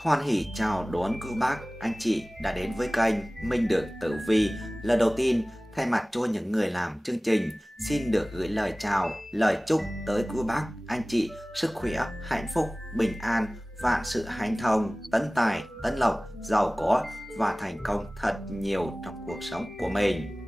Hoan hỷ chào đón cô bác, anh chị đã đến với kênh Minh Đường Tử Vi. Lần đầu tiên, thay mặt cho những người làm chương trình, xin được gửi lời chào, lời chúc tới cô bác, anh chị sức khỏe, hạnh phúc, bình an, vạn sự hanh thông, tấn tài, tấn lộc, giàu có và thành công thật nhiều trong cuộc sống của mình.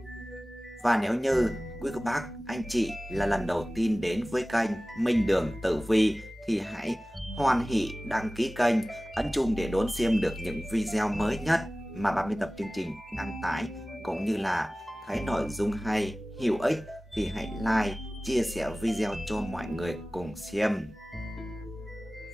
Và nếu như quý cô bác, anh chị là lần đầu tiên đến với kênh Minh Đường Tử Vi thì hãy hoan hỷ đăng ký kênh, ấn chuông để đón xem được những video mới nhất mà ban biên tập chương trình đăng tải cũng như là thấy nội dung hay, hữu ích thì hãy like, chia sẻ video cho mọi người cùng xem.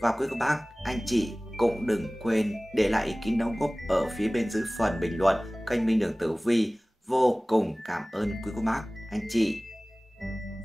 Và quý cô bác, anh chị cũng đừng quên để lại ý kiến đóng góp ở phía bên dưới phần bình luận kênh Minh Đường Tử Vi. Vô cùng cảm ơn quý cô bác, anh chị.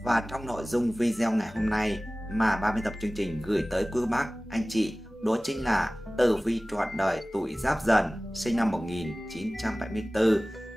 Và trong nội dung video ngày hôm nay mà ba biên tập chương trình gửi tới quý bác, anh chị đó chính là tử vi trọn đời tuổi giáp dần sinh năm 1974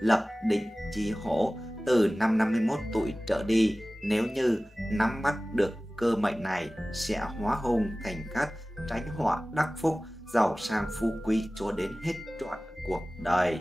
lập định chi hổ từ năm 51 tuổi trở đi. Nếu như nắm bắt được cơ mệnh này sẽ hóa hung thành cát tránh họa đắc phúc giàu sang phú quý cho đến hết trọn cuộc đời.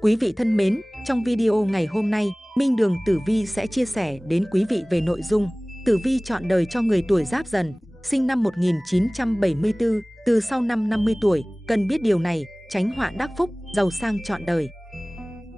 Quý vị thân mến, trong video ngày hôm nay, Minh Đường Tử Vi sẽ chia sẻ đến quý vị về nội dung Tử Vi chọn đời cho người tuổi giáp dần, sinh năm 1974, từ sau năm 50 tuổi, cần biết điều này, tránh họa đắc phúc, giàu sang chọn đời.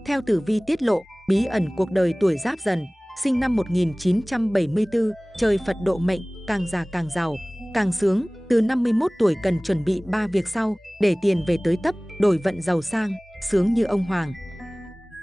Theo Tử Vi tiết lộ, bí ẩn cuộc đời tuổi giáp dần, sinh năm 1974, trời Phật độ mệnh, càng già càng giàu, càng sướng, từ 51 tuổi cần chuẩn bị ba việc sau để tiền về tới tấp, đổi vận giàu sang, sướng như ông Hoàng.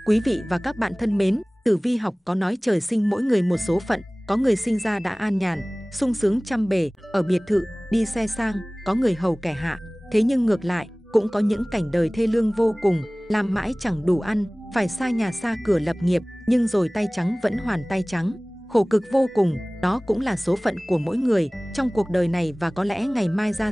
Quý vị và các bạn thân mến, Tử vi học có nói trời sinh mỗi người một số phận, có người sinh ra đã an nhàn, sung sướng trăm bề, ở biệt thự, đi xe sang, có người hầu kẻ hạ. Thế nhưng ngược lại, cũng có những cảnh đời thê lương vô cùng, làm mãi chẳng đủ ăn, phải xa nhà xa cửa lập nghiệp, nhưng rồi tay trắng vẫn hoàn tay trắng. Khổ cực vô cùng, đó cũng là số phận của mỗi người trong cuộc đời này và có lẽ ngày mai ra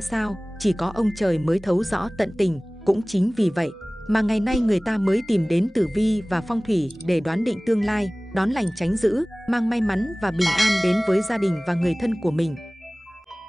sao, chỉ có ông trời mới thấu rõ tận tình. Cũng chính vì vậy, mà ngày nay người ta mới tìm đến tử vi và phong thủy để đoán định tương lai, đón lành tránh dữ, mang may mắn và bình an đến với gia đình và người thân của mình.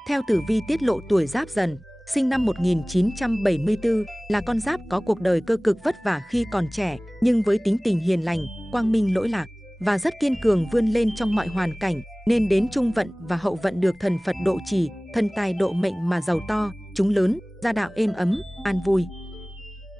Theo tử vi tiết lộ tuổi giáp dần, sinh năm 1974 là con giáp có cuộc đời cơ cực vất vả khi còn trẻ, nhưng với tính tình hiền lành, quang minh lỗi lạc và rất kiên cường vươn lên trong mọi hoàn cảnh, nên đến trung vận và hậu vận được thần Phật độ trì, thần tài độ mệnh mà giàu to, chúng lớn, gia đạo êm ấm, an vui.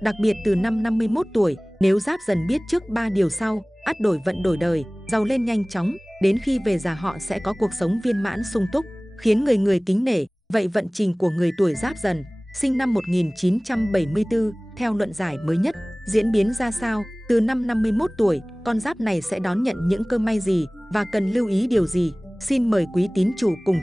Đặc biệt từ năm 51 tuổi, nếu giáp dần biết trước ba điều sau, ắt đổi vận đổi đời, giàu lên nhanh chóng, đến khi về già họ sẽ có cuộc sống viên mãn sung túc, khiến người người kính nể. Vậy vận trình của người tuổi giáp dần, sinh năm 1974, theo luận giải mới nhất, diễn biến ra sao? Từ năm 51 tuổi, con giáp này sẽ đón nhận những cơ may gì và cần lưu ý điều gì? Xin mời quý tín chủ cùng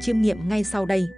chiêm nghiệm ngay sau đây.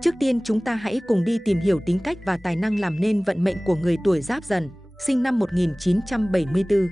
Trước tiên chúng ta hãy cùng đi tìm hiểu tính cách và tài năng làm nên vận mệnh của người tuổi giáp dần, sinh năm 1974.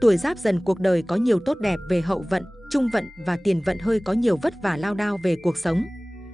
Tuổi giáp dần cuộc đời có nhiều tốt đẹp về hậu vận, trung vận và tiền vận hơi có nhiều vất vả lao đao về cuộc sống.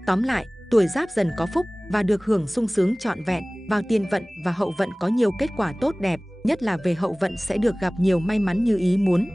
Tóm lại, tuổi giáp dần có phúc và được hưởng sung sướng trọn vẹn, vào tiền vận và hậu vận có nhiều kết quả tốt đẹp, nhất là về hậu vận sẽ được gặp nhiều may mắn như ý muốn.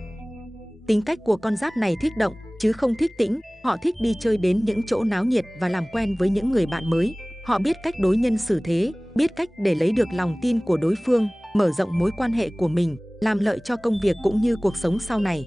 Tính cách của con giáp này thích động, chứ không thích tĩnh, họ thích đi chơi đến những chỗ náo nhiệt và làm quen với những người bạn mới. Họ biết cách đối nhân xử thế, biết cách để lấy được lòng tin của đối phương, mở rộng mối quan hệ của mình, làm lợi cho công việc cũng như cuộc sống sau này.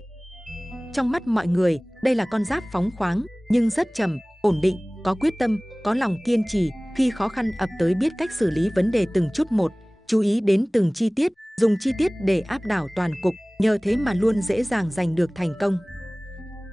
Trong mắt mọi người, đây là con giáp phóng khoáng, nhưng rất trầm, ổn định, có quyết tâm, có lòng kiên trì, khi khó khăn ập tới biết cách xử lý vấn đề từng chút một, chú ý đến từng chi tiết, dùng chi tiết để áp đảo toàn cục, nhờ thế mà luôn dễ dàng giành được thành công.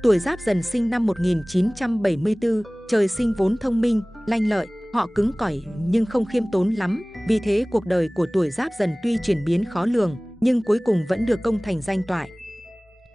Tuổi Giáp Dần sinh năm 1974, trời sinh vốn thông minh, lanh lợi, họ cứng cỏi nhưng không khiêm tốn lắm, vì thế cuộc đời của tuổi Giáp Dần tuy chuyển biến khó lường, nhưng cuối cùng vẫn được công thành danh toại.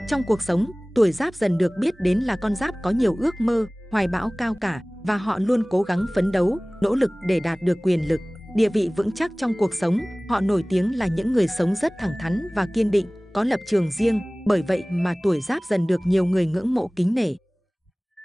Trong cuộc sống, tuổi Giáp Dần được biết đến là con giáp có nhiều ước mơ, hoài bão cao cả và họ luôn cố gắng phấn đấu, nỗ lực để đạt được quyền lực, địa vị vững chắc trong cuộc sống. Họ nổi tiếng là những người sống rất thẳng thắn và kiên định, có lập trường riêng, bởi vậy mà tuổi giáp dần được nhiều người ngưỡng mộ kính nể.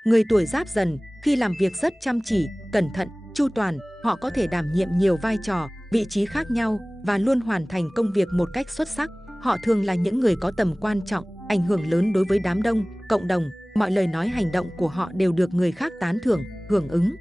Người tuổi giáp dần khi làm việc rất chăm chỉ, cẩn thận, chu toàn, họ có thể đảm nhiệm nhiều vai trò, vị trí khác nhau và luôn hoàn thành công việc một cách xuất sắc. Họ thường là những người có tầm quan trọng, ảnh hưởng lớn đối với đám đông, cộng đồng, mọi lời nói hành động của họ đều được người khác tán thưởng, hưởng ứng.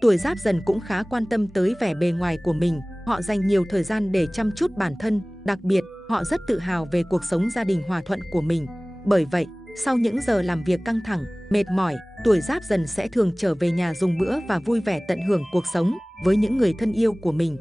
Tuổi giáp dần cũng khá quan tâm tới vẻ bề ngoài của mình, họ dành nhiều thời gian để chăm chút bản thân, đặc biệt họ rất tự hào về cuộc sống gia đình hòa thuận của mình. Bởi vậy, sau những giờ làm việc căng thẳng, mệt mỏi, tuổi giáp dần sẽ thường trở về nhà dùng bữa và vui vẻ tận hưởng cuộc sống với những người thân yêu của mình.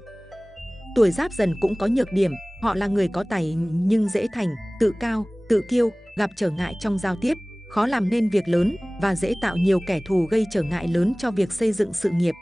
Tuổi giáp dần cũng có nhược điểm, họ là người có tài nhưng dễ thành, tự cao, tự kiêu, gặp trở ngại trong giao tiếp, khó làm nên việc lớn và dễ tạo nhiều kẻ thù gây trở ngại lớn cho việc xây dựng sự nghiệp.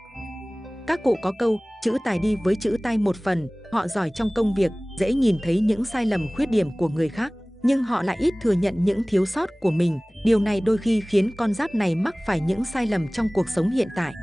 Các cụ có câu, chữ tài đi với chữ tai một phần, họ giỏi trong công việc, dễ nhìn thấy những sai lầm khuyết điểm của người khác, nhưng họ lại ít thừa nhận những thiếu sót của mình. Điều này đôi khi khiến con giáp này mắc phải những sai lầm trong cuộc sống hiện tại.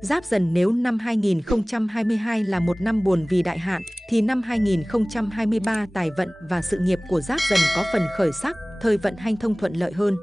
Giáp dần nếu năm 2022 là một năm buồn vì đại hạn, thì năm 2023 tài vận và sự nghiệp của Giáp dần có phần khởi sắc, thời vận hanh thông thuận lợi hơn.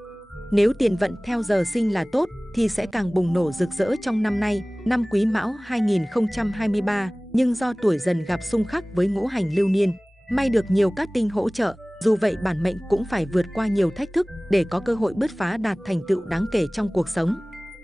Nếu tiền vận theo giờ sinh là tốt, thì sẽ càng bùng nổ rực rỡ trong năm nay, năm Quý Mão 2023, nhưng do tuổi dần gặp xung khắc với ngũ hành lưu niên, may được nhiều các tinh hỗ trợ, dù vậy bản mệnh cũng phải vượt qua nhiều thách thức để có cơ hội bứt phá đạt thành tựu đáng kể trong cuộc sống.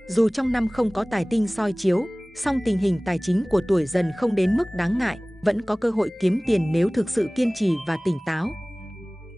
Dù trong năm không có tài tinh soi chiếu, song tình hình tài chính của tuổi dần không đến mức đáng ngại, vẫn có cơ hội kiếm tiền nếu thực sự kiên trì và tỉnh táo.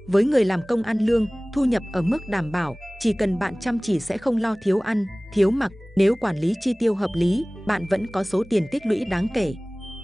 Với người làm công ăn lương, thu nhập ở mức đảm bảo, chỉ cần bạn chăm chỉ sẽ không lo thiếu ăn, thiếu mặc. Nếu quản lý chi tiêu hợp lý, bạn vẫn có số tiền tích lũy đáng kể.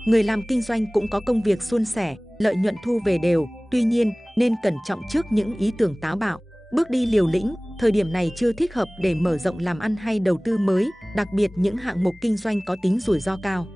Người làm kinh doanh cũng có công việc suôn sẻ, lợi nhuận thu về đều, tuy nhiên nên cẩn trọng trước những ý tưởng táo bạo. Bước đi liều lĩnh, thời điểm này chưa thích hợp để mở rộng làm ăn hay đầu tư mới, đặc biệt những hạng mục kinh doanh có tính rủi ro cao.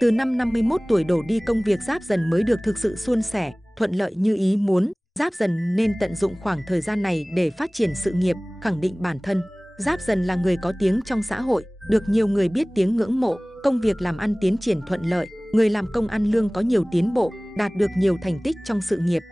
Từ năm 51 tuổi đổ đi công việc giáp dần mới được thực sự suôn sẻ, thuận lợi như ý muốn. Giáp dần nên tận dụng khoảng thời gian này để phát triển sự nghiệp, khẳng định bản thân. Giáp dần là người có tiếng trong xã hội, được nhiều người biết tiếng ngưỡng mộ, công việc làm ăn tiến triển thuận lợi, người làm công ăn lương có nhiều tiến bộ, đạt được nhiều thành tích trong sự nghiệp.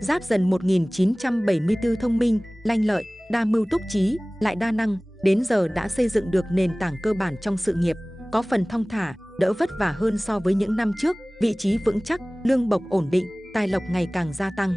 Giáp dần 1974 thông minh, lanh lợi, đa mưu túc trí, lại đa năng, đến giờ đã xây dựng được nền tảng cơ bản trong sự nghiệp, có phần thong thả, đỡ vất vả hơn so với những năm trước, vị trí vững chắc, lương bộc ổn định, tài lộc ngày càng gia tăng.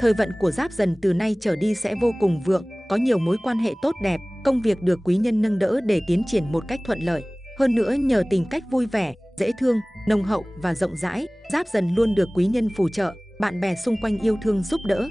Thời vận của Giáp Dần từ nay trở đi sẽ vô cùng vượng, có nhiều mối quan hệ tốt đẹp, công việc được quý nhân nâng đỡ để tiến triển một cách thuận lợi. Hơn nữa nhờ tình cách vui vẻ, dễ thương, nồng hậu và rộng rãi, Giáp Dần luôn được quý nhân phù trợ, bạn bè xung quanh yêu thương giúp đỡ.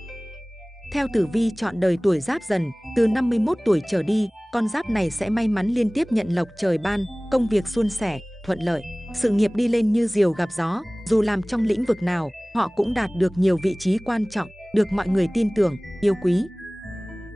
Theo tử vi chọn đời tuổi Giáp Dần, từ 51 tuổi trở đi, con giáp này sẽ may mắn liên tiếp nhận lộc trời ban, công việc suôn sẻ, thuận lợi, sự nghiệp đi lên như diều gặp gió, dù làm trong lĩnh vực nào, họ cũng đạt được nhiều vị trí quan trọng, được mọi người tin tưởng, yêu quý.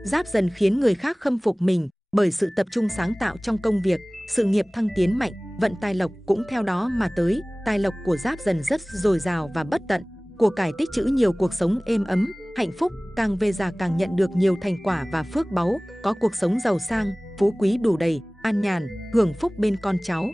Giáp dần khiến người khác khâm phục mình bởi sự tập trung sáng tạo trong công việc, sự nghiệp thăng tiến mạnh, vận tài lộc cũng theo đó mà tới, tài lộc của giáp dần rất dồi dào và bất tận, của cải tích trữ nhiều cuộc sống êm ấm, hạnh phúc, càng về già càng nhận được nhiều thành quả và phước báu, có cuộc sống giàu sang, phú quý đủ đầy, an nhàn, hưởng phúc bên con cháu.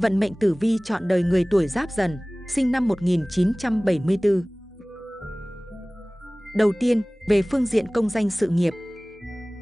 Vận mệnh tử vi chọn đời người tuổi giáp dần, sinh năm 1974. Đầu tiên, về phương diện công danh sự nghiệp.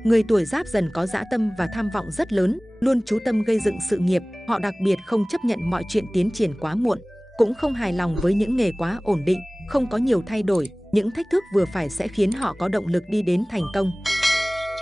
Người tuổi giáp dần có dã tâm và tham vọng rất lớn, luôn chú tâm gây dựng sự nghiệp. Họ đặc biệt không chấp nhận mọi chuyện tiến triển quá muộn, cũng không hài lòng với những nghề quá ổn định, không có nhiều thay đổi. Những thách thức vừa phải sẽ khiến họ có động lực đi đến thành công.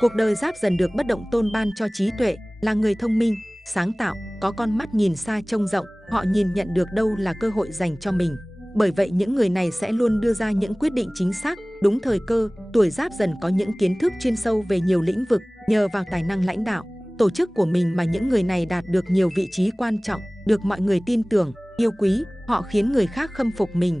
Cuộc đời giáp dần được bất động tôn ban cho trí tuệ, là người thông minh, sáng tạo, có con mắt nhìn xa trông rộng, họ nhìn nhận được đâu là cơ hội dành cho mình. Bởi vậy những người này sẽ luôn đưa ra những quyết định chính xác, đúng thời cơ, tuổi giáp dần có những kiến thức chuyên sâu về nhiều lĩnh vực, nhờ vào tài năng lãnh đạo, tổ chức của mình mà những người này đạt được nhiều vị trí quan trọng, được mọi người tin tưởng, yêu quý, họ khiến người khác khâm phục mình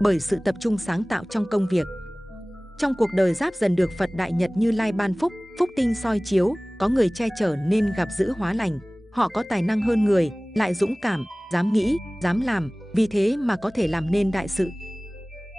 bởi sự tập trung sáng tạo trong công việc. Trong cuộc đời giáp dần được Phật Đại Nhật như Lai ban phúc, phúc tinh soi chiếu, có người che chở nên gặp giữ hóa lành. Họ có tài năng hơn người, lại dũng cảm, dám nghĩ, dám làm, vì thế mà có thể làm nên đại sự.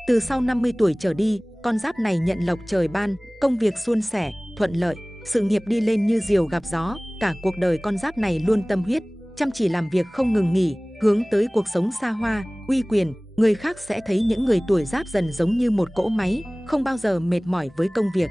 Từ sau 50 tuổi trở đi, con giáp này nhận lộc trời ban, công việc suôn sẻ, thuận lợi, sự nghiệp đi lên như diều gặp gió, cả cuộc đời con giáp này luôn tâm huyết, chăm chỉ làm việc không ngừng nghỉ, hướng tới cuộc sống xa hoa, uy quyền, người khác sẽ thấy những người tuổi giáp dần giống như một cỗ máy, không bao giờ mệt mỏi với công việc.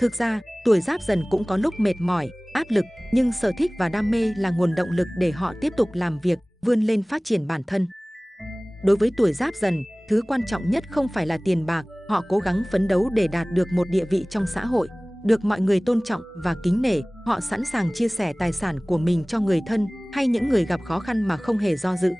Thực ra, tuổi giáp dần cũng có lúc mệt mỏi, áp lực, nhưng sở thích và đam mê là nguồn động lực để họ tiếp tục làm việc, vươn lên phát triển bản thân. Đối với tuổi giáp dần, thứ quan trọng nhất không phải là tiền bạc, họ cố gắng phấn đấu để đạt được một địa vị trong xã hội, được mọi người tôn trọng và kính nể, họ sẵn sàng chia sẻ tài sản của mình cho người thân hay những người gặp khó khăn mà không hề do dự.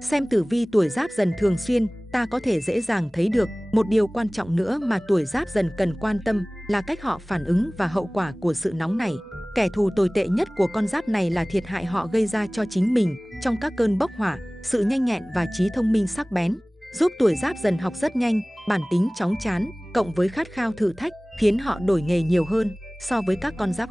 Xem tử vi tuổi giáp dần thường xuyên, ta có thể dễ dàng thấy được một điều quan trọng nữa mà tuổi giáp dần cần quan tâm là cách họ phản ứng và hậu quả của sự nóng này. Kẻ thù tồi tệ nhất của con giáp này là thiệt hại họ gây ra cho chính mình trong các cơn bốc hỏa, sự nhanh nhẹn và trí thông minh sắc bén, giúp tuổi giáp dần học rất nhanh, bản tính chóng chán, cộng với khát khao thử thách, khiến họ đổi nghề nhiều hơn so với các con giáp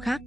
khác.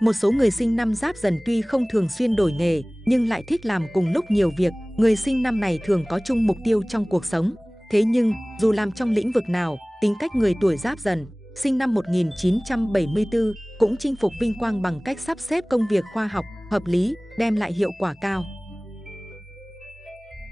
Một số người sinh năm giáp dần tuy không thường xuyên đổi nghề, nhưng lại thích làm cùng lúc nhiều việc. Người sinh năm này thường có chung mục tiêu trong cuộc sống. Thế nhưng, dù làm trong lĩnh vực nào, tính cách người tuổi giáp dần, sinh năm 1974, cũng chinh phục vinh quang bằng cách sắp xếp công việc khoa học, hợp lý, đem lại hiệu quả cao.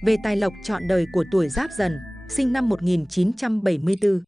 Về tài lộc chọn đời của tuổi giáp dần, sinh năm 1974.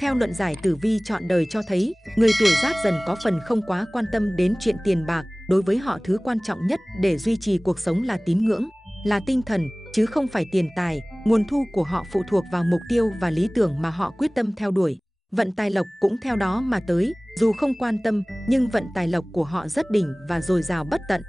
Theo luận giải tử vi chọn đời cho thấy, người tuổi giáp dần có phần không quá quan tâm đến chuyện tiền bạc, đối với họ thứ quan trọng nhất để duy trì cuộc sống là tín ngưỡng, là tinh thần, chứ không phải tiền tài, nguồn thu của họ phụ thuộc vào mục tiêu và lý tưởng mà họ quyết tâm theo đuổi. Vận tài lộc cũng theo đó mà tới, dù không quan tâm, nhưng vận tài lộc của họ rất đỉnh và dồi dào bất tận.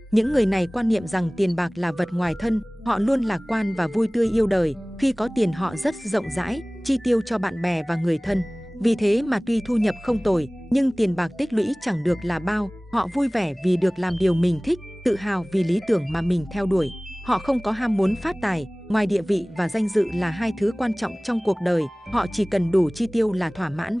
Những người này quan niệm rằng tiền bạc là vật ngoài thân, họ luôn lạc quan và vui tươi yêu đời, khi có tiền họ rất rộng rãi, chi tiêu cho bạn bè và người thân. Vì thế mà tuy thu nhập không tồi, nhưng tiền bạc tích lũy chẳng được là bao, họ vui vẻ vì được làm điều mình thích, tự hào vì lý tưởng mà mình theo đuổi. Họ không có ham muốn phát tài, ngoài địa vị và danh dự là hai thứ quan trọng trong cuộc đời, họ chỉ cần đủ chi tiêu là thỏa mãn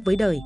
với đời.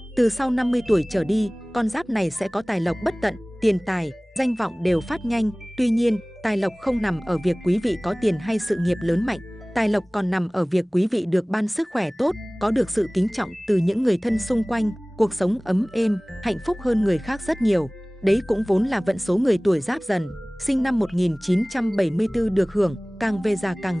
Từ sau 50 tuổi trở đi, con giáp này sẽ có tài lộc bất tận, tiền tài, danh vọng đều phát nhanh. Tuy nhiên, tài lộc không nằm ở việc quý vị có tiền hay sự nghiệp lớn mạnh. Tài lộc còn nằm ở việc quý vị được ban sức khỏe tốt, có được sự kính trọng từ những người thân xung quanh, cuộc sống ấm êm, hạnh phúc hơn người khác rất nhiều. Đấy cũng vốn là vận số người tuổi giáp dần, sinh năm 1974 được hưởng, càng về già càng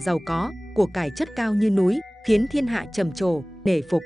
giàu có, của cải chất cao như núi, khiến thiên hạ trầm trồ, nể phục.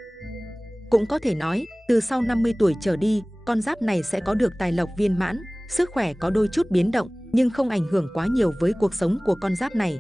Cũng có thể nói, từ sau 50 tuổi trở đi, con giáp này sẽ có được tài lộc viên mãn, sức khỏe có đôi chút biến động, nhưng không ảnh hưởng quá nhiều với cuộc sống của con giáp này.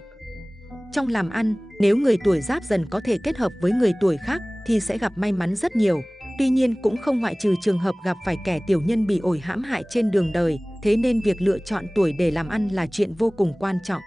Trong làm ăn, nếu người tuổi giáp dần có thể kết hợp với người tuổi khác thì sẽ gặp may mắn rất nhiều. Tuy nhiên cũng không ngoại trừ trường hợp gặp phải kẻ tiểu nhân bị ổi hãm hại trên đường đời, thế nên việc lựa chọn tuổi để làm ăn là chuyện vô cùng quan trọng.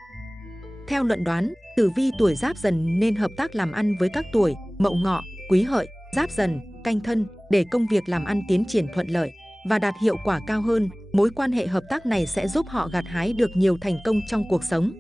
Theo luận đoán, tử vi tuổi giáp dần nên hợp tác làm ăn với các tuổi mậu ngọ, quý hợi, giáp dần, canh thân để công việc làm ăn tiến triển thuận lợi và đạt hiệu quả cao hơn. Mối quan hệ hợp tác này sẽ giúp họ gặt hái được nhiều thành công trong cuộc sống.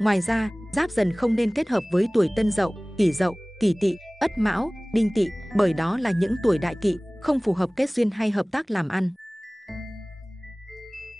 Ngoài ra, giáp dần không nên kết hợp với tuổi tân dậu, kỷ dậu, kỷ tỵ, ất mão, đinh tỵ bởi đó là những tuổi đại kỵ, không phù hợp kết duyên hay hợp tác làm ăn.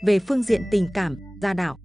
Về phương diện tình cảm, gia đạo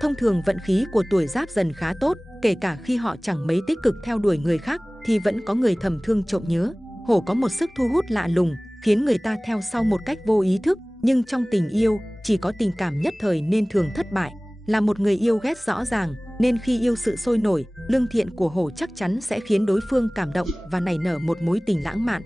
Thông thường vận khí của tuổi giáp dần khá tốt, kể cả khi họ chẳng mấy tích cực theo đuổi người khác thì vẫn có người thầm thương trộm nhớ. Hổ có một sức thu hút lạ lùng, khiến người ta theo sau một cách vô ý thức, nhưng trong tình yêu chỉ có tình cảm nhất thời nên thường thất bại. Là một người yêu ghét rõ ràng, nên khi yêu sự sôi nổi, lương thiện của hổ chắc chắn sẽ khiến đối phương cảm động và nảy nở một mối tình lãng mạn.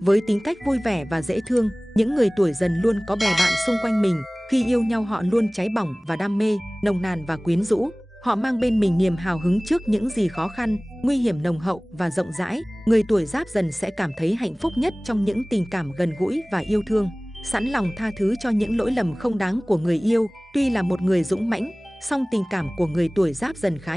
Với tính cách vui vẻ và dễ thương, những người tuổi dần luôn có bè bạn xung quanh mình. Khi yêu nhau họ luôn cháy bỏng và đam mê, nồng nàn và quyến rũ. Họ mang bên mình niềm hào hứng trước những gì khó khăn, nguy hiểm nồng hậu và rộng rãi. Người tuổi giáp dần sẽ cảm thấy hạnh phúc nhất trong những tình cảm gần gũi và yêu thương sẵn lòng tha thứ cho những lỗi lầm không đáng của người yêu. Tuy là một người dũng mãnh, song tình cảm của người tuổi giáp dần khá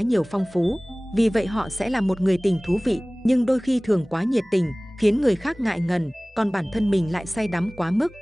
nhiều phong phú. Vì vậy họ sẽ là một người tình thú vị, nhưng đôi khi thường quá nhiệt tình, khiến người khác ngại ngần, còn bản thân mình lại say đắm quá mức.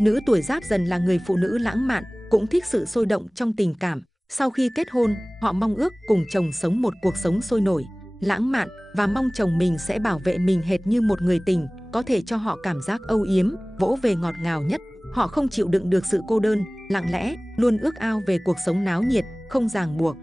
Nữ tuổi giáp dần là người phụ nữ lãng mạn, cũng thích sự sôi động trong tình cảm. Sau khi kết hôn, họ mong ước cùng chồng sống một cuộc sống sôi nổi, lãng mạn và mong chồng mình sẽ bảo vệ mình hệt như một người tình, có thể cho họ cảm giác âu yếm, vỗ về ngọt ngào nhất. Họ không chịu đựng được sự cô đơn, lặng lẽ, luôn ước ao về cuộc sống náo nhiệt, không ràng buộc.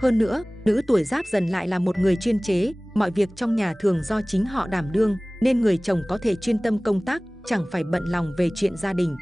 Hơn nữa, nữ tuổi giáp dần lại là một người chuyên chế, mọi việc trong nhà thường do chính họ đảm đương, nên người chồng có thể chuyên tâm công tác, chẳng phải bận lòng về chuyện gia đình.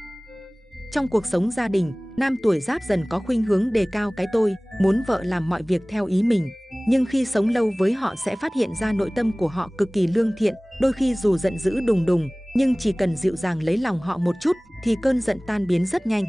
Trong cuộc sống gia đình, nam tuổi giáp dần có khuynh hướng đề cao cái tôi, muốn vợ làm mọi việc theo ý mình. Nhưng khi sống lâu với họ sẽ phát hiện ra nội tâm của họ cực kỳ lương thiện, đôi khi dù giận dữ đùng đùng, nhưng chỉ cần dịu dàng lấy lòng họ một chút thì cơn giận tan biến rất nhanh.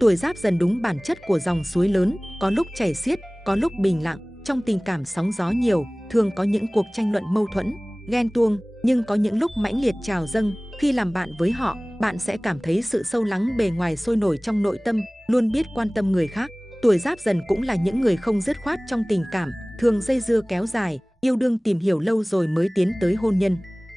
Tuổi giáp dần đúng bản chất của dòng suối lớn, có lúc chảy xiết, có lúc bình lặng, trong tình cảm sóng gió nhiều, thường có những cuộc tranh luận mâu thuẫn, ghen tuông, nhưng có những lúc mãnh liệt trào dâng, khi làm bạn với họ, bạn sẽ cảm thấy sự sâu lắng bề ngoài sôi nổi trong nội tâm, luôn biết quan tâm người khác. Tuổi giáp dần cũng là những người không dứt khoát trong tình cảm, thường dây dưa kéo dài, yêu đương tìm hiểu lâu rồi mới tiến tới hôn nhân.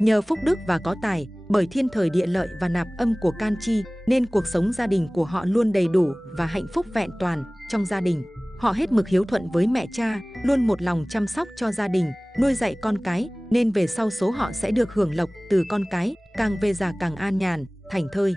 Nhờ phúc đức và có tài, bởi thiên thời địa lợi và nạp âm của can chi, nên cuộc sống gia đình của họ luôn đầy đủ và hạnh phúc vẹn toàn trong gia đình. Họ hết mực hiếu thuận với mẹ cha, luôn một lòng chăm sóc cho gia đình, nuôi dạy con cái, nên về sau số họ sẽ được hưởng lộc từ con cái, càng về già càng an nhàn, thành thơi.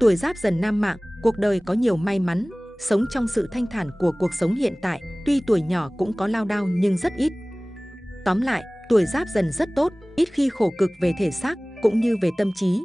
Tuổi giáp dần nam mạng, cuộc đời có nhiều may mắn, sống trong sự thanh thản của cuộc sống hiện tại, tuy tuổi nhỏ cũng có lao đao nhưng rất ít. Tóm lại, tuổi giáp dần rất tốt, ít khi khổ cực về thể xác cũng như về tâm trí.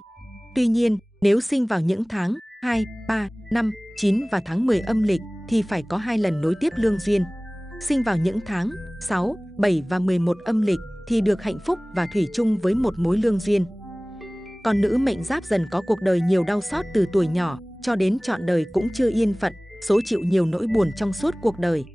Tuy nhiên, nếu sinh vào những tháng 2, 3, 5, 9 và tháng 10 âm lịch thì phải có hai lần nối tiếp lương duyên. Sinh vào những tháng 6, 7 và 11 âm lịch thì được hạnh phúc và thủy chung với một mối lương duyên. Còn nữ mệnh giáp dần có cuộc đời nhiều đau xót từ tuổi nhỏ cho đến trọn đời cũng chưa yên phận, số chịu nhiều nỗi buồn trong suốt cuộc đời.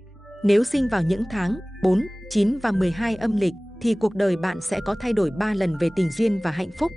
Nếu sinh vào những tháng 4, 9 và 12 âm lịch thì cuộc đời bạn sẽ có thay đổi 3 lần về tình duyên và hạnh phúc.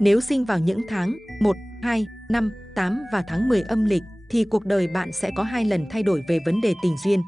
Nếu sinh vào những tháng 1, 2, 5, 8 và tháng 10 âm lịch thì cuộc đời bạn sẽ có hai lần thay đổi về vấn đề tình duyên.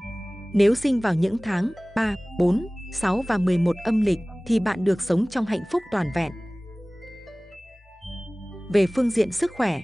Nếu sinh vào những tháng 3, 4, 6 và 11 âm lịch thì bạn được sống trong hạnh phúc toàn vẹn. Về phương diện sức khỏe,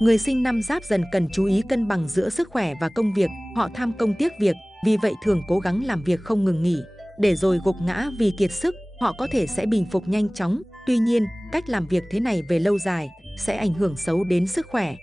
Người sinh năm giáp dần cần chú ý cân bằng giữa sức khỏe và công việc, họ tham công tiếc việc, vì vậy thường cố gắng làm việc không ngừng nghỉ. Để rồi gục ngã vì kiệt sức, họ có thể sẽ bình phục nhanh chóng. Tuy nhiên, cách làm việc thế này về lâu dài sẽ ảnh hưởng xấu đến sức khỏe.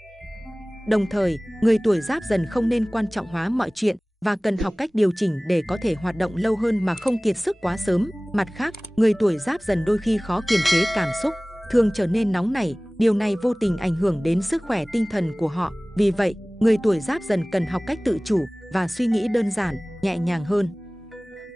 Đồng thời, người tuổi giáp dần không nên quan trọng hóa mọi chuyện và cần học cách điều chỉnh để có thể hoạt động lâu hơn mà không kiệt sức quá sớm. Mặt khác, người tuổi giáp dần đôi khi khó kiềm chế cảm xúc, thường trở nên nóng nảy, điều này vô tình ảnh hưởng đến sức khỏe tinh thần của họ. Vì vậy, người tuổi giáp dần cần học cách tự chủ và suy nghĩ đơn giản, nhẹ nhàng hơn.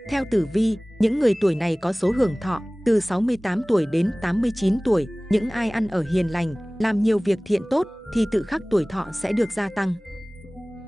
Theo tử vi, những người tuổi này có số hưởng thọ từ 68 tuổi đến 89 tuổi, những ai ăn ở hiền lành, làm nhiều việc thiện tốt thì tự khắc tuổi thọ sẽ được gia tăng.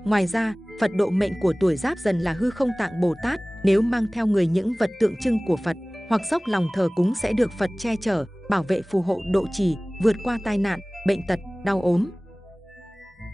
Ngoài ra, Phật độ mệnh của tuổi giáp dần là hư không tạng Bồ Tát, nếu mang theo người những vật tượng trưng của Phật hoặc dốc lòng thờ cúng sẽ được Phật che chở, bảo vệ phù hộ độ trì, vượt qua tai nạn, bệnh tật, đau ốm.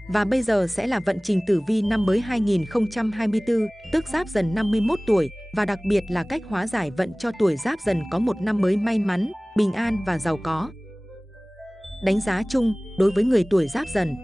Và bây giờ sẽ là vận trình tử vi năm mới 2024, tức giáp dần 51 tuổi, và đặc biệt là cách hóa giải vận cho tuổi giáp dần có một năm mới may mắn, bình an và giàu có. Đánh giá chung, đối với người tuổi giáp dần,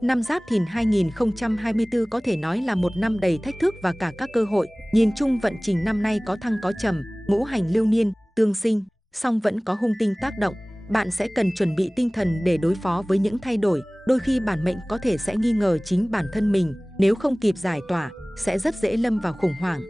Năm Giáp Thìn 2024 có thể nói là một năm đầy thách thức và cả các cơ hội. Nhìn chung vận trình năm nay có thăng có trầm, ngũ hành lưu niên, tương sinh, song vẫn có hung tinh tác động. Bạn sẽ cần chuẩn bị tinh thần để đối phó với những thay đổi. Đôi khi bản mệnh có thể sẽ nghi ngờ chính bản thân mình, nếu không kịp giải tỏa, sẽ rất dễ lâm vào khủng hoảng.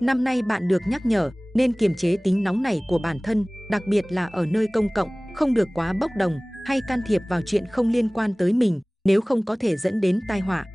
Năm nay bạn được nhắc nhở nên kiềm chế tính nóng này của bản thân, đặc biệt là ở nơi công cộng, không được quá bốc đồng hay can thiệp vào chuyện không liên quan tới mình, nếu không có thể dẫn đến tai họa.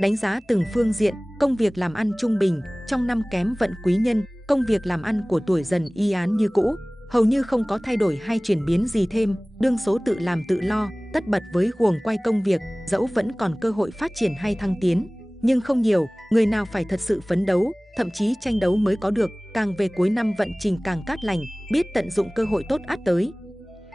Đánh giá từng phương diện, công việc làm ăn trung bình, trong năm kém vận quý nhân, công việc làm ăn của tuổi dần y án như cũ, hầu như không có thay đổi hay chuyển biến gì thêm, đương số tự làm tự lo, tất bật với guồng quay công việc, dẫu vẫn còn cơ hội phát triển hay thăng tiến. Nhưng không nhiều, người nào phải thật sự phấn đấu, thậm chí tranh đấu mới có được, càng về cuối năm vận trình càng cát lành, biết tận dụng cơ hội tốt át tới.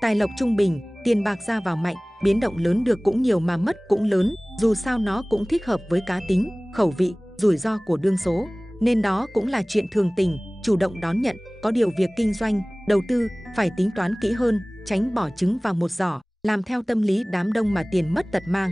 Tài lộc trung bình, tiền bạc ra vào mạnh, biến động lớn được cũng nhiều mà mất cũng lớn, dù sao nó cũng thích hợp với cá tính, khẩu vị, rủi ro của đương số. Nên đó cũng là chuyện thường tình, chủ động đón nhận, có điều việc kinh doanh, đầu tư phải tính toán kỹ hơn, tránh bỏ trứng vào một giỏ, làm theo tâm lý đám đông mà tiền mất tật mang.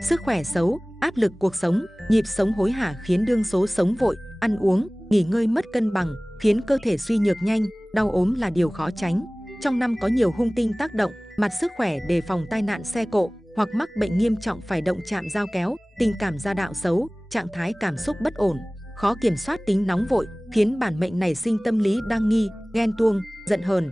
Sức khỏe xấu, áp lực cuộc sống, nhịp sống hối hả khiến đương số sống vội, ăn uống, nghỉ ngơi mất cân bằng, khiến cơ thể suy nhược nhanh, đau ốm là điều khó tránh. Trong năm có nhiều hung tinh tác động, mặt sức khỏe đề phòng tai nạn xe cộ hoặc mắc bệnh nghiêm trọng phải động chạm dao kéo, tình cảm gia đạo xấu, trạng thái cảm xúc bất ổn, khó kiểm soát tính nóng vội, khiến bản mệnh nảy sinh tâm lý đang nghi, ghen tuông, giận hờn,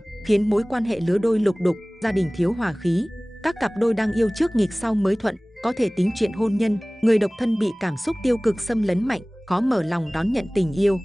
khiến mối quan hệ lứa đôi lục đục, gia đình thiếu hòa khí. Các cặp đôi đang yêu trước nghịch sau mới thuận, có thể tính chuyện hôn nhân, người độc thân bị cảm xúc tiêu cực xâm lấn mạnh, khó mở lòng đón nhận tình yêu.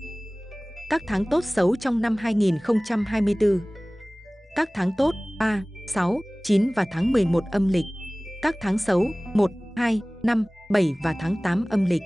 Các tháng tốt xấu trong năm 2024 Các tháng tốt 3, 6, 9 và tháng 11 âm lịch. Các tháng xấu 1, 2, 5, 7 và tháng 8 âm lịch.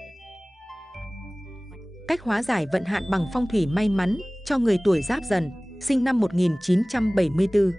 Cách hóa giải vận hạn bằng phong thủy may mắn cho người tuổi Giáp Dần, sinh năm 1974.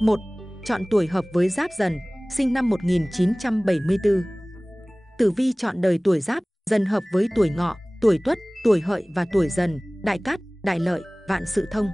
1. Chọn tuổi hợp với Giáp Dần, sinh năm 1974. Tử vi chọn đời tuổi Giáp, Dần hợp với tuổi Ngọ, tuổi Tuất, tuổi Hợi và tuổi Dần, Đại Cát, Đại Lợi, Vạn Sự Thông.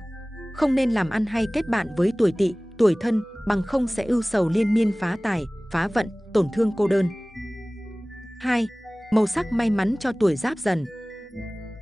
Không nên làm ăn hay kết bạn với tuổi Tỵ, tuổi Thân, bằng không sẽ ưu sầu liên miên phá tài, phá vận, tổn thương cô đơn. 2. Màu sắc may mắn cho tuổi Giáp Dần.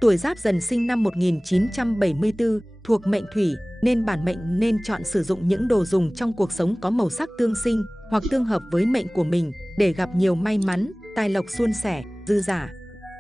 Tuổi Giáp Dần sinh năm 1974, thuộc mệnh Thủy, nên bản mệnh nên chọn sử dụng những đồ dùng trong cuộc sống có màu sắc tương sinh hoặc tương hợp với mệnh của mình để gặp nhiều may mắn, tài lộc suôn sẻ, dư giả.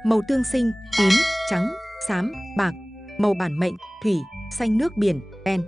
Màu tương sinh, tím, trắng, xám, bạc. Màu bản mệnh, thủy, xanh nước biển, đen.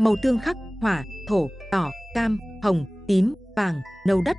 Màu tương khắc, hỏa, thổ, đỏ, cam, hồng, tím, vàng, nâu đất.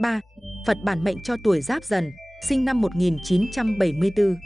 3. Phật bản mệnh cho tuổi Giáp Dần, sinh năm 1974.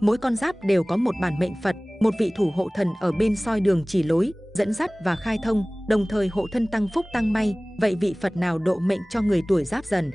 Mỗi con giáp đều có một bản mệnh Phật, một vị thủ hộ thần ở bên soi đường chỉ lối, dẫn dắt và khai thông, đồng thời hộ thân tăng phúc tăng may. Vậy vị Phật nào độ mệnh cho người tuổi Giáp Dần?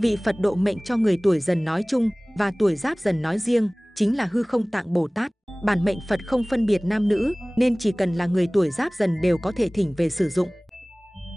Vị Phật độ mệnh cho người tuổi Dần nói chung và tuổi Giáp Dần nói riêng chính là hư không tạng Bồ Tát. Bản mệnh Phật không phân biệt nam nữ nên chỉ cần là người tuổi Giáp Dần đều có thể thỉnh về sử dụng.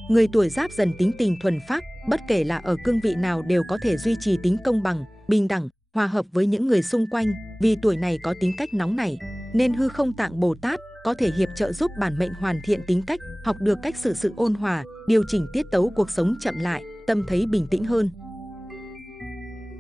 Người tuổi Giáp Dần tính tình thuần phác, bất kể là ở cương vị nào đều có thể duy trì tính công bằng, bình đẳng, hòa hợp với những người xung quanh vì tuổi này có tính cách nóng nảy nên hư không tạng Bồ Tát có thể hiệp trợ giúp bản mệnh hoàn thiện tính cách, học được cách xử sự ôn hòa, điều chỉnh tiết tấu cuộc sống chậm lại, tâm thấy bình tĩnh hơn.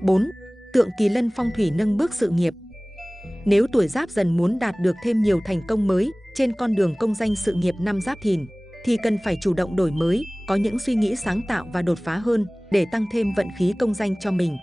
4. Tượng kỳ lân phong thủy nâng bước sự nghiệp Nếu tuổi giáp dần muốn đạt được thêm nhiều thành công mới trên con đường công danh sự nghiệp năm giáp thìn, thì cần phải chủ động đổi mới, có những suy nghĩ sáng tạo và đột phá hơn để tăng thêm vận khí công danh cho mình.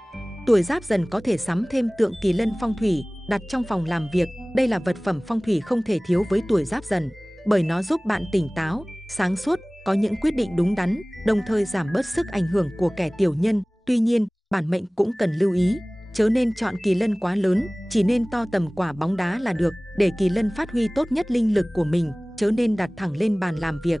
Tuổi giáp dần có thể sắm thêm tượng kỳ lân phong thủy, đặt trong phòng làm việc. Đây là vật phẩm phong thủy không thể thiếu với tuổi giáp dần, bởi nó giúp bạn tỉnh táo, sáng suốt, có những quyết định đúng đắn, đồng thời giảm bớt sức ảnh hưởng của kẻ tiểu nhân. Tuy nhiên, bản mệnh cũng cần lưu ý, chớ nên chọn kỳ lân quá lớn, chỉ nên to tầm quả bóng đá là được, để kỳ lân phát huy tốt nhất linh lực của mình, chớ nên đặt thẳng lên bàn làm việc.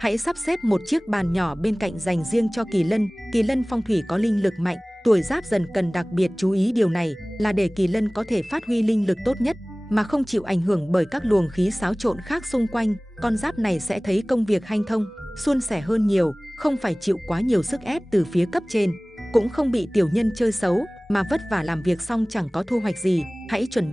Hãy sắp xếp một chiếc bàn nhỏ bên cạnh dành riêng cho kỳ lân. Kỳ lân phong thủy có linh lực mạnh, Tuổi giáp dần cần đặc biệt chú ý điều này là để kỳ lân có thể phát huy linh lực tốt nhất mà không chịu ảnh hưởng bởi các luồng khí xáo trộn khác xung quanh. Con giáp này sẽ thấy công việc hanh thông, suôn sẻ hơn nhiều, không phải chịu quá nhiều sức ép từ phía cấp trên. Cũng không bị tiểu nhân chơi xấu mà vất vả làm việc xong chẳng có thu hoạch gì. Hãy chuẩn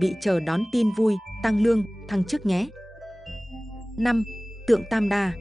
bị chờ đón tin vui, tăng lương, thăng chức nhé. 5. Tượng Tam Đa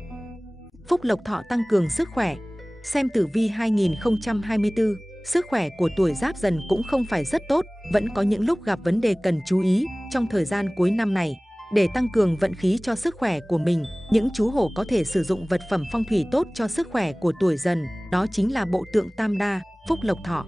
Phúc Lộc Thọ tăng cường sức khỏe Xem tử vi 2024 Sức khỏe của tuổi giáp dần cũng không phải rất tốt, vẫn có những lúc gặp vấn đề cần chú ý trong thời gian cuối năm này. Để tăng cường vận khí cho sức khỏe của mình, những chú hổ có thể sử dụng vật phẩm phong thủy tốt cho sức khỏe của tuổi dần, đó chính là bộ tượng Tam Đa, Phúc Lộc Thọ.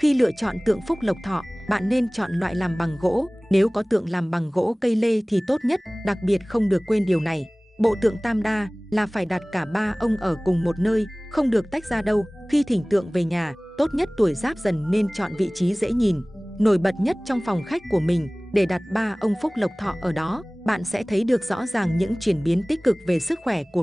Khi lựa chọn tượng Phúc Lộc Thọ, bạn nên chọn loại làm bằng gỗ, nếu có tượng làm bằng gỗ cây lê thì tốt nhất, đặc biệt không được quên điều này. Bộ tượng Tam Đa là phải đặt cả ba ông ở cùng một nơi, không được tách ra đâu. Khi thỉnh tượng về nhà, tốt nhất tuổi giáp dần nên chọn vị trí dễ nhìn, nổi bật nhất trong phòng khách của mình để đặt ba ông phúc lộc thọ ở đó. Bạn sẽ thấy được rõ ràng những chuyển biến tích cực về sức khỏe của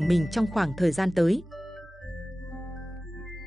mình trong khoảng thời gian tới.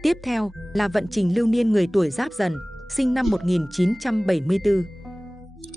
Tiếp theo là vận trình lưu niên người tuổi giáp dần, sinh năm 1974.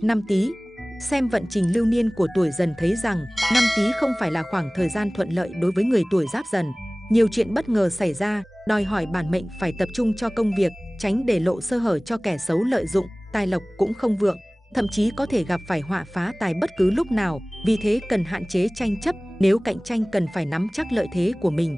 Năm Tý Xem vận trình lưu niên của tuổi dần thấy rằng năm Tý không phải là khoảng thời gian thuận lợi đối với người tuổi giáp dần. Nhiều chuyện bất ngờ xảy ra, đòi hỏi bản mệnh phải tập trung cho công việc, tránh để lộ sơ hở cho kẻ xấu lợi dụng, tài lộc cũng không vượng, thậm chí có thể gặp phải họa phá tài bất cứ lúc nào, vì thế cần hạn chế tranh chấp, nếu cạnh tranh cần phải nắm chắc lợi thế của mình.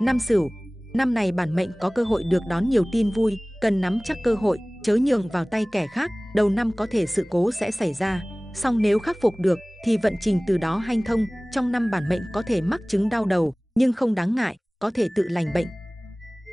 Năm Sửu, năm này bản mệnh có cơ hội được đón nhiều tin vui, cần nắm chắc cơ hội, chớ nhường vào tay kẻ khác, đầu năm có thể sự cố sẽ xảy ra. Song nếu khắc phục được thì vận trình từ đó hanh thông, trong năm bản mệnh có thể mắc chứng đau đầu, nhưng không đáng ngại, có thể tự lành bệnh.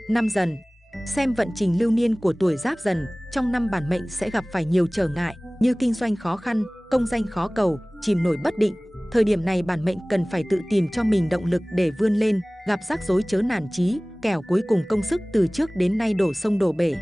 Năm dần Xem vận trình lưu niên của tuổi giáp dần, trong năm bản mệnh sẽ gặp phải nhiều trở ngại như kinh doanh khó khăn, công danh khó cầu, chìm nổi bất định. Thời điểm này bản mệnh cần phải tự tìm cho mình động lực để vươn lên, gặp rắc rối chớ nản chí, kẻo cuối cùng công sức từ trước đến nay đổ sông đổ bể.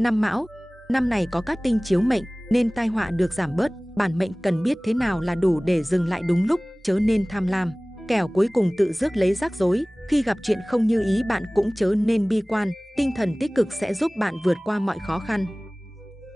Năm mão Năm này có các tinh chiếu mệnh nên tai họa được giảm bớt, bản mệnh cần biết thế nào là đủ để dừng lại đúng lúc, chớ nên tham lam. kẻo cuối cùng tự rước lấy rắc rối. Khi gặp chuyện không như ý bạn cũng chớ nên bi quan, tinh thần tích cực sẽ giúp bạn vượt qua mọi khó khăn.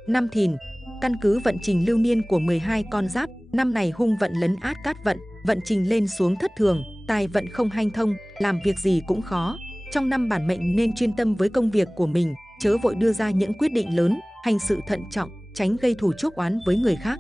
Năm Thìn, căn cứ vận trình lưu niên của 12 con giáp, năm này hung vận lấn át cát vận, vận trình lên xuống thất thường, tài vận không hanh thông, làm việc gì cũng khó. Trong năm bản mệnh nên chuyên tâm với công việc của mình, chớ vội đưa ra những quyết định lớn, hành sự thận trọng, tránh gây thù chuốc oán với người khác.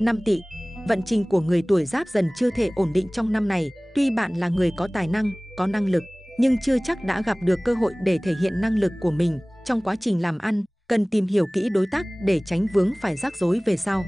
Năm Tỵ, vận trình của người tuổi Giáp dần chưa thể ổn định trong năm này, tuy bạn là người có tài năng, có năng lực, nhưng chưa chắc đã gặp được cơ hội để thể hiện năng lực của mình trong quá trình làm ăn, cần tìm hiểu kỹ đối tác để tránh vướng phải rắc rối về sau.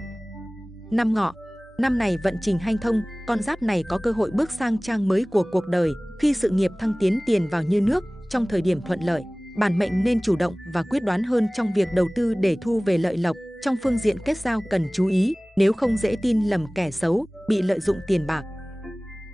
Năm Ngọ, năm này vận trình hanh thông, con giáp này có cơ hội bước sang trang mới của cuộc đời khi sự nghiệp thăng tiến tiền vào như nước trong thời điểm thuận lợi bản mệnh nên chủ động và quyết đoán hơn trong việc đầu tư để thu về lợi lộc. Trong phương diện kết giao cần chú ý, nếu không dễ tin lầm kẻ xấu, bị lợi dụng tiền bạc.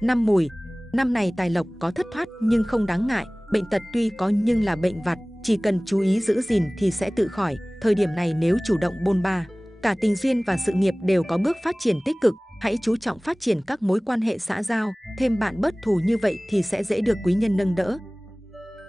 Năm mùi, năm này tài lộc có thất thoát nhưng không đáng ngại, bệnh tật tuy có nhưng là bệnh vặt, chỉ cần chú ý giữ gìn thì sẽ tự khỏi. Thời điểm này nếu chủ động bôn ba, cả tình duyên và sự nghiệp đều có bước phát triển tích cực, hãy chú trọng phát triển các mối quan hệ xã giao, thêm bạn bớt thù như vậy thì sẽ dễ được quý nhân nâng đỡ.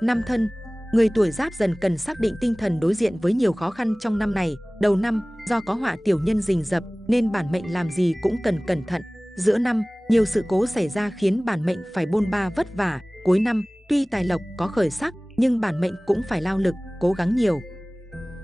Năm thân, Người tuổi giáp dần cần xác định tinh thần đối diện với nhiều khó khăn trong năm này. Đầu năm, do có họa tiểu nhân rình rập nên bản mệnh làm gì cũng cần cẩn thận. Giữa năm, nhiều sự cố xảy ra khiến bản mệnh phải bôn ba vất vả. Cuối năm, tuy tài lộc có khởi sắc nhưng bản mệnh cũng phải lao lực, cố gắng nhiều.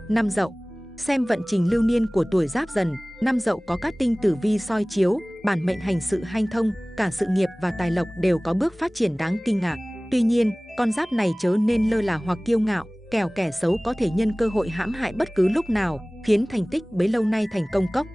Năm dậu, xem vận trình lưu niên của tuổi giáp dần, năm dậu có các tinh tử vi soi chiếu, bản mệnh hành sự hanh thông, cả sự nghiệp và tài lộc đều có bước phát triển đáng kinh ngạc. Tuy nhiên, con giáp này chớ nên lơ là hoặc kiêu ngạo, kẻo kẻ xấu có thể nhân cơ hội hãm hại bất cứ lúc nào, khiến thành tích bấy lâu nay thành công cốc.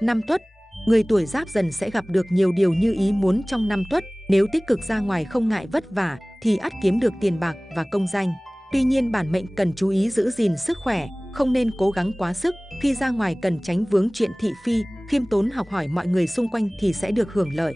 Năm Tuất Người tuổi giáp dần sẽ gặp được nhiều điều như ý muốn trong năm Tuất, nếu tích cực ra ngoài không ngại vất vả thì ắt kiếm được tiền bạc và công danh. Tuy nhiên bản mệnh cần chú ý giữ gìn sức khỏe, không nên cố gắng quá sức, khi ra ngoài cần tránh vướng chuyện thị phi, khiêm tốn học hỏi mọi người xung quanh thì sẽ được hưởng lợi.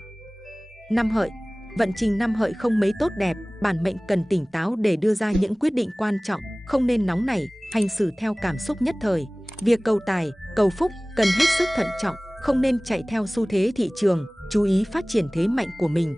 Năm Hợi Vận trình năm hợi không mấy tốt đẹp, bản mệnh cần tỉnh táo để đưa ra những quyết định quan trọng, không nên nóng nảy, hành xử theo cảm xúc nhất thời. Việc cầu tài, cầu phúc cần hết sức thận trọng, không nên chạy theo xu thế thị trường, chú ý phát triển thế mạnh của mình.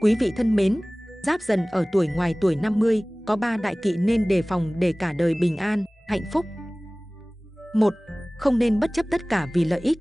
Quý vị thân mến, Giáp dần ở tuổi ngoài tuổi 50 có 3 đại kỵ nên đề phòng để cả đời bình an, hạnh phúc. 1. Không nên bất chấp tất cả vì lợi ích,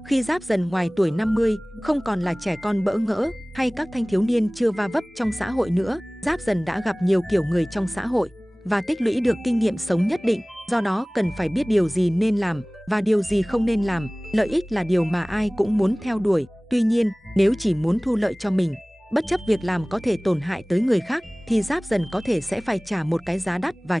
khi giáp dần ngoài tuổi 50, không còn là trẻ con bỡ ngỡ hay các thanh thiếu niên chưa va vấp trong xã hội nữa, giáp dần đã gặp nhiều kiểu người trong xã hội và tích lũy được kinh nghiệm sống nhất định, do đó cần phải biết điều gì nên làm và điều gì không nên làm. Lợi ích là điều mà ai cũng muốn theo đuổi, tuy nhiên nếu chỉ muốn thu lợi cho mình, bất chấp việc làm có thể tổn hại tới người khác, thì giáp dần có thể sẽ phải trả một cái giá đắt và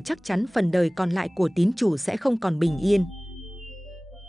chắc chắn phần đời còn lại của tín chủ sẽ không còn bình yên.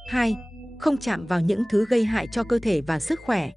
2 không chạm vào những thứ gây hại cho cơ thể và sức khỏe.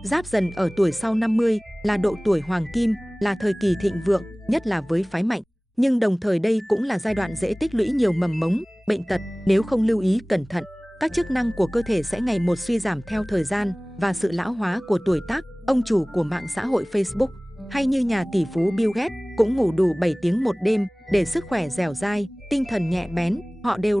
Giáp dần ở tuổi sau 50 là độ tuổi hoàng kim, là thời kỳ thịnh vượng, nhất là với phái mạnh. Nhưng đồng thời đây cũng là giai đoạn dễ tích lũy nhiều mầm mống, bệnh tật nếu không lưu ý cẩn thận. Các chức năng của cơ thể sẽ ngày một suy giảm theo thời gian và sự lão hóa của tuổi tác. Ông chủ của mạng xã hội Facebook hay như nhà tỷ phú Bill Gates cũng ngủ đủ 7 tiếng một đêm để sức khỏe dẻo dai, tinh thần nhẹ bén, họ đều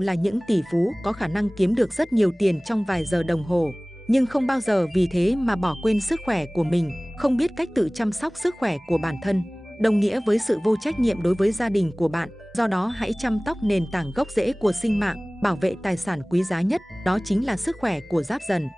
là những tỷ phú có khả năng kiếm được rất nhiều tiền trong vài giờ đồng hồ. Nhưng không bao giờ vì thế mà bỏ quên sức khỏe của mình, không biết cách tự chăm sóc sức khỏe của bản thân. Đồng nghĩa với sự vô trách nhiệm đối với gia đình của bạn, do đó hãy chăm tóc nền tảng gốc rễ của sinh mạng, bảo vệ tài sản quý giá nhất, đó chính là sức khỏe của giáp dần.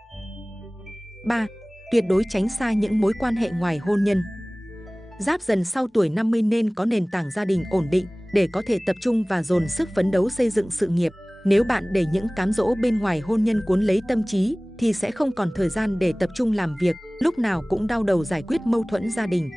3. Tuyệt đối tránh xa những mối quan hệ ngoài hôn nhân. Giáp dần sau tuổi 50 nên có nền tảng gia đình ổn định để có thể tập trung và dồn sức phấn đấu xây dựng sự nghiệp. Nếu bạn để những cám dỗ bên ngoài hôn nhân cuốn lấy tâm trí thì sẽ không còn thời gian để tập trung làm việc, lúc nào cũng đau đầu giải quyết mâu thuẫn gia đình.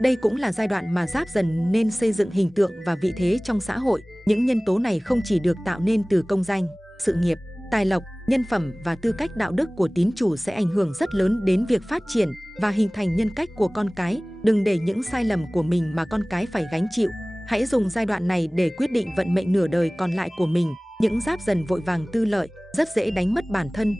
Đây cũng là giai đoạn mà Giáp dần nên xây dựng hình tượng và vị thế trong xã hội. Những nhân tố này không chỉ được tạo nên từ công danh, sự nghiệp, tài lộc, nhân phẩm và tư cách đạo đức của tín chủ sẽ ảnh hưởng rất lớn đến việc phát triển và hình thành nhân cách của con cái. Đừng để những sai lầm của mình mà con cái phải gánh chịu. Hãy dùng giai đoạn này để quyết định vận mệnh nửa đời còn lại của mình. Những giáp dần vội vàng tư lợi, rất dễ đánh mất bản thân,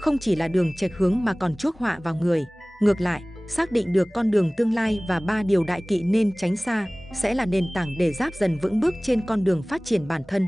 không chỉ là đường chệch hướng mà còn chuốc họa vào người. Ngược lại, xác định được con đường tương lai và ba điều đại kỵ nên tránh xa sẽ là nền tảng để giáp dần vững bước trên con đường phát triển bản thân.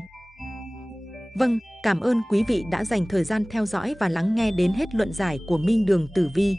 Vâng, Cảm ơn quý vị đã dành thời gian theo dõi và lắng nghe đến hết luận giải của Minh Đường Tử Vi.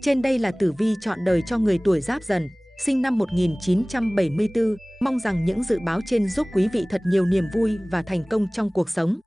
Trên đây là Tử Vi chọn đời cho người tuổi Giáp Dần, sinh năm 1974. Mong rằng những dự báo trên giúp quý vị thật nhiều niềm vui và thành công trong cuộc sống.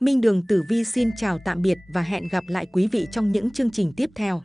Minh Đường Tử Vi xin chào tạm biệt và hẹn gặp lại quý vị trong những chương trình tiếp theo.